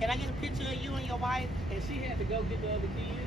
Can I get a picture of you and your wife? And she had to go get the other kids.